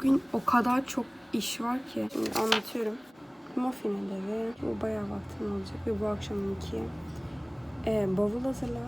Bugün o kadar çok iş var ki. Şimdi anlatıyorum. Muffin ödevi. Bu bayağı vaktim olacak ve bu akşam 12'ye. Ee, bavul hazırla.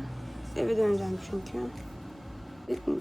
Eve döneceğim çünkü.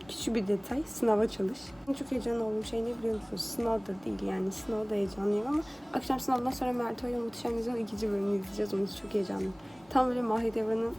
Küçük bir detay. Sınava çalış. En çok heyecanlı olduğum şey ne biliyor musunuz? Sınav da değil yani. Sınav da heyecanlıyım ama akşam sınavdan sonra Mert Hoca Muhteşem Yüzyıl ikinci bölümünü izleyeceğiz. Onun için çok heyecanlıyım. Tam böyle Mahidevran'ın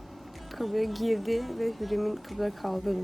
kabule girdi ve Hürrem'in kabule kaldığı.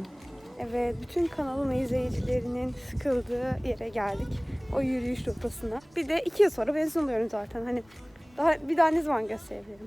Evet, bütün kanalın izleyicilerinin sıkıldığı yere geldik. O yürüyüş rotasına. Bir de iki yıl sonra mezun oluyorum zaten. Hani daha bir daha ne zaman gösterebilirim?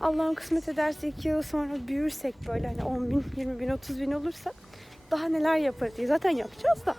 Allah'ım kısmet ederse iki yıl sonra büyürsek böyle hani 10 bin, 20 bin, 30 bin olursa daha neler yaparız diye. Zaten yapacağız da.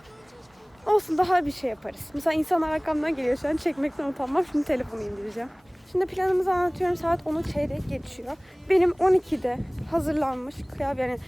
Olsun daha bir şey yaparız. Mesela insanlar arkamdan geliyor şu an çekmekten utanmam. Şimdi telefonu indireceğim. Şimdi planımızı anlatıyorum. Saat 10'u çeyrek geçiyor. Benim 12'de hazırlanmış kıyafet yani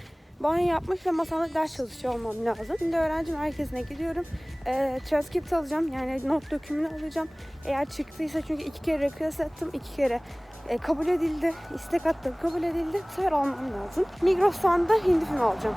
banyo yapmış ve masamda ders çalışıyor olmam lazım. Şimdi öğrenci merkezine gidiyorum. Ee, transkript alacağım. Yani not dökümünü alacağım. Eğer çıktıysa çünkü iki kere request attım. iki kere e, kabul edildi. İstek attım kabul edildi. Bu sefer almam lazım. Migros'tan da hindi füme alacağım.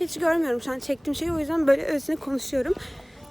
Hiç görmüyorum şu an çektiğim şeyi o yüzden böyle özne konuşuyorum.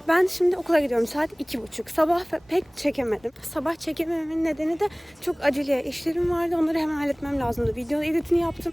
Ben şimdi okula gidiyorum saat iki buçuk. Sabah pek çekemedim. Sabah çekemememin nedeni de çok acele işlerim vardı. Onları hemen halletmem lazımdı. Video editini yaptım.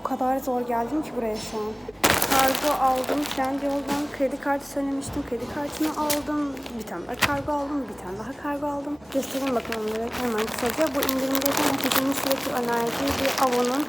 O kadar zor geldim ki buraya şu an. Kargo aldım. Kendi yoldan kredi kartı söylemiştim. Kredi kartını aldım. Bir tane daha kargo aldım. Bir tane daha kargo aldım. Göstereyim bakalım onları hemen kısaca. Bu indirimdeyken Hatice'nin sürekli önerdiği bir Avon'un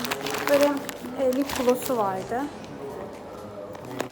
böyle e, lip gloss'u vardı.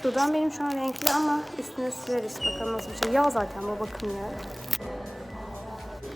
Dudağım benim şu an renkli ama üstüne süreriz. Bakalım nasıl bir şey. Yağ zaten bu bakın ya.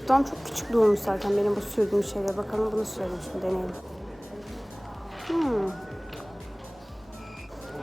Dudağım çok küçük doğmuş zaten benim bu sürdüğüm şeyle. Bakalım bunu sürelim şimdi deneyelim. Hmm.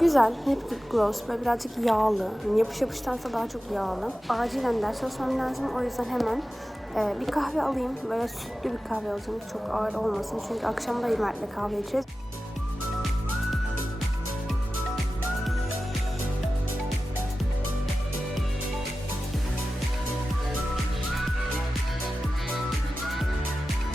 Güzel. Lip gloss. Böyle birazcık yağlı. Yani yapış yapıştansa daha çok yağlı. Acilen ders çalışmam lazım. O yüzden hemen e, bir kahve alayım. Böyle sütlü bir kahve alacağım. Çok ağır olmasın. Çünkü akşam da Mert'le kahve içeceğiz.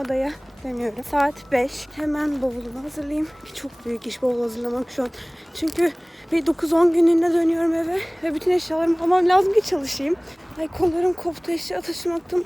Odaya dönüyorum. Saat 5. Hemen bavulumu hazırlayayım. Çok büyük iş bavul hazırlamak şu an. Çünkü bir 9-10 günlüğüne dönüyorum eve. Ve bütün eşyalarımı almam lazım ki çalışayım. Ay kollarım koptu eşya taşımaktan.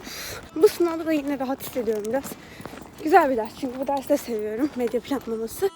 Bu sınavda da yine rahat hissediyorum biraz. Güzel bir ders çünkü bu dersi de seviyorum. Medya planlaması.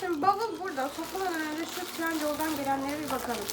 Şimdi bavul burada. Toplamadan önce şu tren yoldan gelenlere bir bakalım.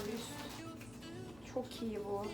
Üst. Çok iyi bu.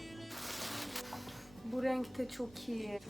Bu renkte çok iyi.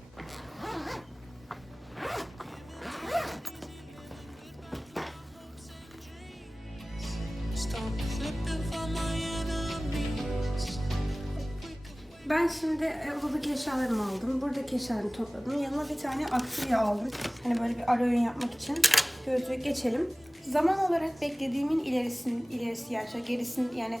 Ben şimdi e, odadaki eşyalarımı aldım. Buradaki eşyalarımı topladım. Yanıma bir tane akriye aldım. Hani böyle bir ara yapmak için. Gözlüğü geçelim. Zaman olarak beklediğimin ilerisinin ilerisi yani şöyle gerisinin yani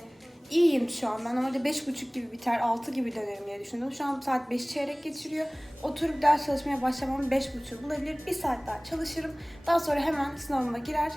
iyiyim şu an. Ben normalde beş buçuk gibi biter, altı gibi dönerim diye düşündüm. Şu an saat beş çeyrek geçiriyor. Oturup ders çalışmaya başlamam beş buçuk bulabilir. Bir saat daha çalışırım. Daha sonra hemen sınavıma girer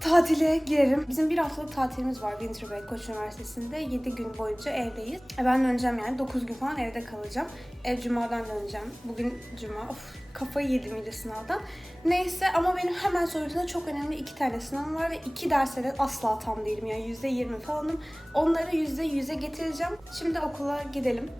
tatile girerim. Bizim bir haftalık tatilimiz var Winter Break Koç Üniversitesi'nde. 7 gün boyunca evdeyiz. E, Ben döneceğim yani 9 gün falan evde kalacağım. Ev cumadan döneceğim. Bugün cuma. Of kafayı yedim iyice sınavdan. Neyse ama benim hemen sonrasında çok önemli iki tane sınavım var ve iki derse de asla tam değilim. Yani %20 falanım. Onları %100'e getireceğim. Şimdi okula gidelim.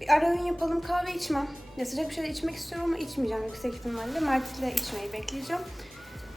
Bir ara öğün yapalım kahve içmem. Ya sıcak bir şey de içmek istiyorum ama içmeyeceğim yüksek ihtimalle. Mert'le içmeyi bekleyeceğim.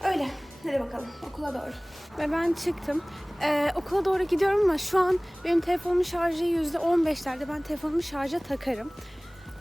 Öyle. Hadi bakalım okula doğru. Ve ben çıktım. Ee, okula doğru gidiyorum ama şu an benim telefonumun şarjı %15'lerde. Ben telefonumu şarja takarım.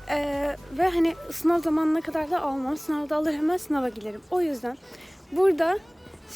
Ee, ve hani sınav zamanına kadar da almam. Sınavda alır hemen sınava giderim. O yüzden burada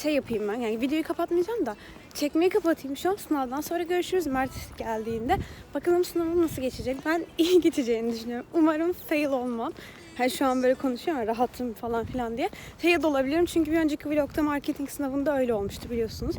şey yapayım ben. Yani videoyu kapatmayacağım da çekmeyi kapatayım şu an. Sınavdan sonra görüşürüz Mert geldiğinde. Bakalım sınavım nasıl geçecek. Ben iyi geçeceğini düşünüyorum. Umarım fail olmam. Her şu an böyle konuşuyorum rahatım falan filan diye. Fail de olabilirim çünkü bir önceki vlogda marketing sınavında öyle olmuştu biliyorsunuz.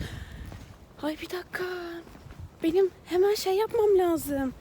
Ay bir dakika. Benim hemen şey yapmam lazım.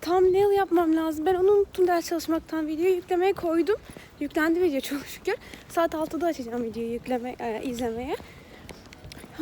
Thumbnail yapmam lazım. Ben onu unuttum ders çalışmaktan. Videoyu yüklemeye koydum. Yüklendi video çok şükür. Saat 6'da açacağım videoyu yükleme, e, izlemeye.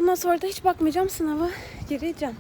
Ondan sonra da hiç bakmayacağım sınava gireceğim.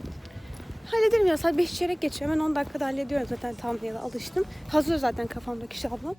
Hallederim ya saat 5 çeyrek geçiyor. Hemen 10 dakikada hallediyorum zaten thumbnail'a alıştım. Hazır zaten kafamdaki şablon.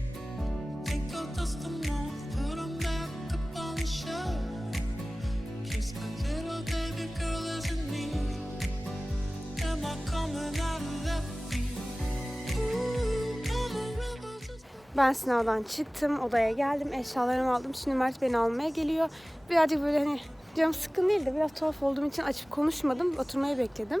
Ben sınavdan çıktım, odaya geldim, eşyalarımı aldım. Şimdi Mert beni almaya geliyor. Birazcık böyle hani canım sıkkın değil de biraz tuhaf olduğum için açıp konuşmadım. Oturmayı bekledim.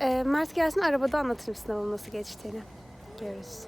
Ee, Mert gelsin arabada anlatırım sınavın nasıl geçtiğini. Görürüz.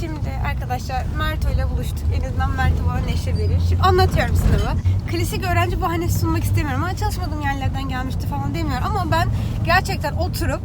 Şimdi arkadaşlar Merto ile buluştuk. En azından Merto bana neşe verir. Şimdi anlatıyorum sınavı. Klasik öğrenci bahanesi sunmak istemiyorum. Ama çalışmadığım yerlerden gelmişti falan demiyorum. Ama ben gerçekten oturup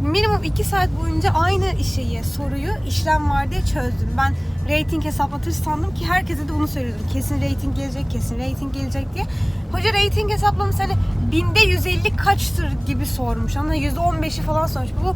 minimum 2 saat boyunca aynı şeyi, soruyu işlem var diye çözdüm. Ben rating hesaplatır sandım ki herkese de onu söylüyordum. Kesin rating gelecek, kesin rating gelecek diye. Hoca rating hesaplamış hani binde 150 kaçtır gibi sormuş. Ama %15'i falan sormuş. Bu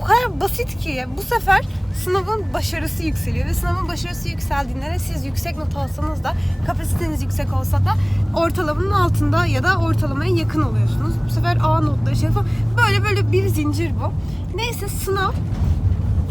o kadar basit ki bu sefer sınavın başarısı yükseliyor ve sınavın başarısı yükseldiğinde de siz yüksek not alsanız da kapasiteniz yüksek olsa da ortalamanın altında ya da ortalamaya yakın oluyorsunuz. Bu sefer A notları şey falan böyle böyle bir zincir bu. Neyse sınav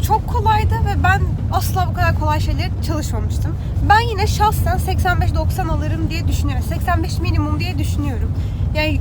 çok kolaydı ve ben asla bu kadar kolay şeyler çalışmamıştım. Ben yine şahsen 85-90 alırım diye düşünüyorum. 85 minimum diye düşünüyorum. Yani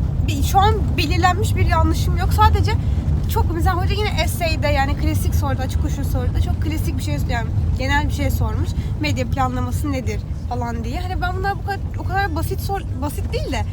şu an belirlenmiş bir yanlışım yok. Sadece çok mesela hoca yine essay'de yani klasik soruda, açık koşul soruda çok klasik bir şey yani genel bir şey sormuş. Medya planlaması nedir falan diye. Hani ben bunlar bu kadar o kadar basit sor basit değil de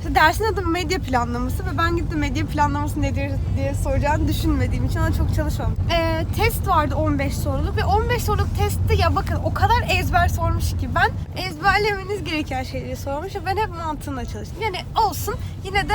işte dersin adı medya planlaması ve ben de medya planlaması nedir diye soracağını düşünmediğim için ona çok çalışmam. Ee, test vardı 15 soruluk ve 15 soruluk testte ya bakın o kadar ezber sormuş ki ben ezberlemeniz gereken şeyleri sormuş ve ben hep mantığına çalıştım. Yani olsun yine de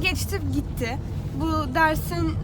geçti gitti. Bu dersin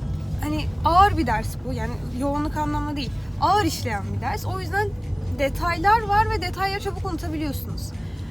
hani ağır bir ders bu yani yoğunluk anlamında değil. Ağır işleyen bir ders. O yüzden detaylar var ve detayları çabuk unutabiliyorsunuz.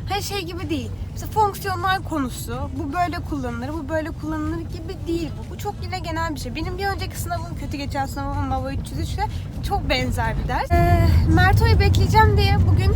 Her şey gibi değil. Mesela fonksiyonlar konusu, bu böyle kullanılır, bu böyle kullanılır gibi değil bu. Bu çok yine genel bir şey. Benim bir önceki sınavım, kötü geçen sınavım Mava 303'le çok benzer bir ders. Ee, Merto'yu bekleyeceğim diye bugün,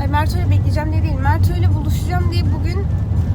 ay Merto'yu bekleyeceğim diye değil, Merto ile buluşacağım diye bugün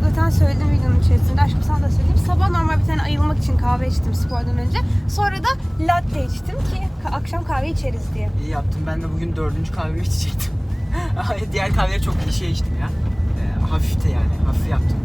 zaten söyledim videonun içerisinde. Aşkım sana da söyleyeyim. Sabah normal bir tane ayılmak için kahve içtim spordan önce. Sonra da latte içtim ki akşam kahve içeriz diye. İyi yaptım. Ben de bugün dördüncü kahveyi içecektim. Diğer kahveleri çok iyi şey içtim ya. Ee, hafif de yani. Hafif yaptım.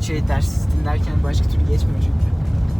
Şey ders dinlerken başka türlü geçmiyor çünkü.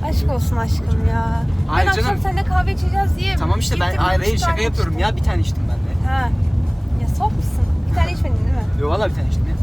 Aşk olsun aşkım ya. Hayır ben akşam canım. seninle kahve içeceğiz diye. Tamam işte ben hayır hayır şaka yapıyorum içtim. ya. Bir tane içtim ben de. Ha. Ya soğuk musun? Bir tane içmedin değil mi? Yo valla bir tane içtim ya.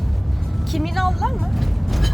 Kimliğini aldılar mı?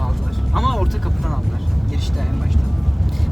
Aldılar. Ama orta kapıdan aldılar. Girişte en başta.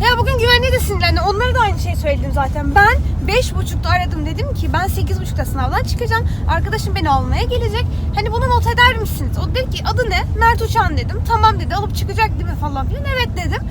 Ya bugün güvenliğe de sinirlendim. Onlara da aynı şeyi söyledim zaten. Ben 5.30'da aradım dedim ki ben 8.30'da sınavdan çıkacağım. Arkadaşım beni almaya gelecek. Hani bunu not eder misiniz? O dedi ki adı ne? Mert Uçan dedim. Tamam dedi alıp çıkacak değil mi falan filan. Evet dedim.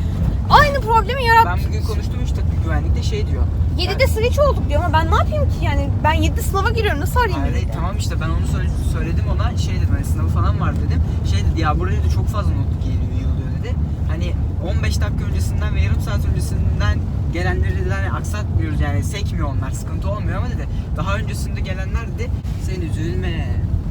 Aynı problemi yarattı. Ben bugün konuştum işte güvenlikte şey diyor. 7'de switch olduk diyor ama ben ne yapayım ki yani ben 7'de sınava giriyorum nasıl arayayım? Hayır, tamam işte ben onu söyle- söyledim ona şey dedim hani sınavı falan var dedim. Şey dedi ya buraya da çok fazla not geliyor yığılıyor dedi. Hani 15 dakika öncesinden ve yarım saat öncesinden gelenleri dedi hani aksatmıyoruz yani sekmiyor onlar sıkıntı olmuyor ama dedi daha öncesinde gelenler dedi sen üzülme.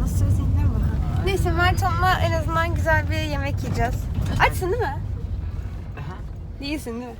Nasıl söyleyeyim mi? Neyse Mert Hanım'la en azından güzel bir yemek yiyeceğiz. Açsın değil mi? Aha. Değilsin değil mi?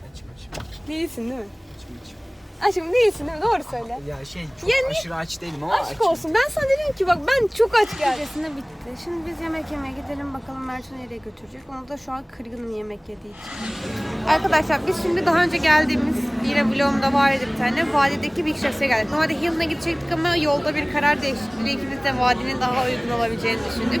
Açım açım Değilsin değil mi? açım açım. Aşkım değilsin değil mi? Doğru söyle. Ya şey çok Ya niye- aşırı aç değilim ama Aşk açım. olsun. Ben sana dedim ki bak ben çok aç geldim. Gecesinde bitti. Şimdi biz yemek yemeye gidelim bakalım Mert'i nereye götürecek. Onu da şu an kırgınım yemek yediği için. Arkadaşlar biz şimdi daha önce geldiğimiz yine vlogumda vardı bir tane vadideki Big Chef'e geldik. Normalde Hill'ına gidecektik ama yolda bir karar değişikliğiyle ikimiz de vadinin daha uygun olabileceğini düşündük.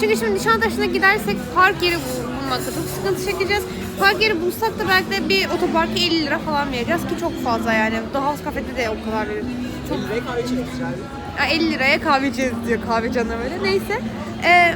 Çünkü şimdi Nişantaşı'na gidersek park yeri bul- bulmakta çok sıkıntı çekeceğiz. Park yeri bulsak da belki de bir otoparka 50 lira falan vereceğiz ki çok fazla yani. The House Cafe'de de o kadar veriyoruz. Çok Çok kahve içeriz abi. ya 50 liraya kahve içeriz diyor kahve canavarı. Neyse. Ee,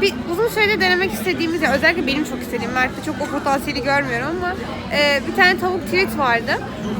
bir uzun süredir denemek istediğimiz ya özellikle benim çok istediğim Mert'te çok o potansiyeli görmüyorum ama e, bir tane tavuk trit vardı.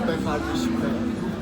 Be kardeşim be.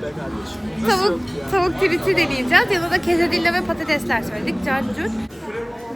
Be kardeşim. Tavuk tavuk triti deneyeceğiz. Yanında da kezedilla ve patatesler söyledik. Carcut.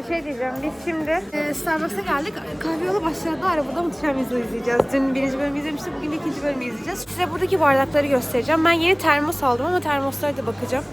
Şey diyeceğim. Biz şimdi e, Starbucks'a geldik. Kahve yolu başladı. Arabada muhteşem yüzyıl izleyeceğiz. Dün birinci bölümü izlemiştik. Bugün de ikinci bölümü izleyeceğiz. Size buradaki bardakları göstereceğim. Ben yeni termos aldım ama termoslara da bakacağım.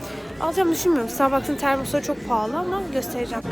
Alacağım düşünmüyorum. Starbucks'ın termosları çok pahalı ama göstereceğim.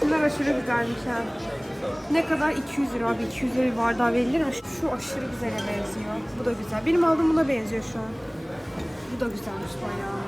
Şunlar aşırı güzelmiş ha. Ne kadar? 200 lira abi. 200 lira bir bardağı verilir mi? Şu aşırı güzele benziyor. Bu da güzel. Benim aldığım buna benziyor şu an. Bu da güzelmiş bayağı.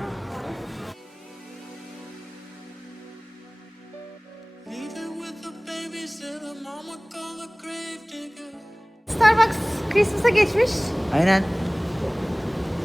Christmas'a geçmiş. Aynen.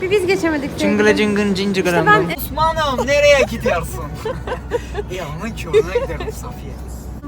Bir biz geçemedik. Cıngıla cıngın cincıgıra. İşte ben- Osman'ım nereye gidiyorsun? ya onun köyüne giderim Safiye.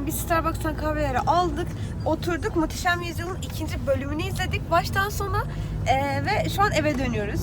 Biz Starbucks'tan kahveleri aldık, oturduk. Muhteşem Yüzyıl'ın ikinci bölümünü izledik baştan sona Ee, ve şu an eve dönüyoruz.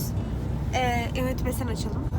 Ee, yönetmesen açalım.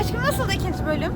Aşkım nasıldı ikinci bölüm?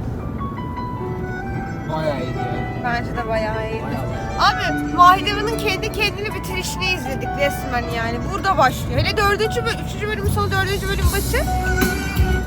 Bayağı iyiydi ya. Bence de bayağı iyiydi. Bayağı. Abi Mahidevi'nin kendi kendini bitirişini izledik resmen yani. Burada başlıyor. Hele dördüncü bölüm, üçüncü bölümün sonu dördüncü bölüm başı.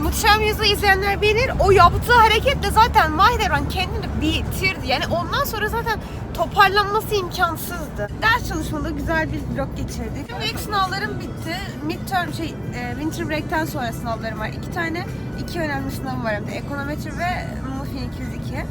Muhteşem Yüzyıl'ı izleyenler bilir. O yaptığı hareketle zaten Mahidevran kendini bitirdi. Yani ondan sonra zaten toparlanması imkansızdı. Ders çalışmalı güzel bir blok geçirdik. Tüm ilk sınavlarım bitti. Midterm şey, e, winter break'ten sonra sınavlarım var. İki tane, iki önemli sınavım var. Ekonometri ve Muffin 202.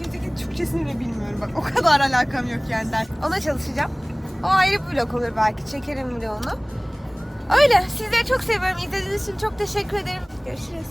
202 Türkçesini bile bilmiyorum. Bak o kadar alakam yok yani ders. Ona çalışacağım. O ayrı bir blok olur belki. Çekerim onu. Öyle. Sizleri çok seviyorum. İzlediğiniz için çok teşekkür ederim. Görüşürüz.